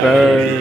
birthday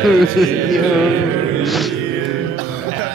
to you.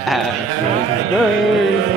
Happy birthday.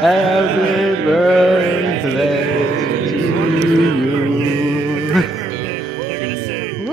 Happy birthday to you. They're gonna say,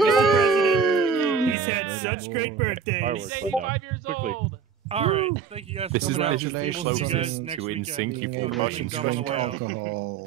he's had such great birthdays. Fireworks He's 85 years old. All right, thank you guys. This for is coming out. legislation We'll you guys closing next to weekend. NSYNC We'll equal be Russian going drink away. alcohol.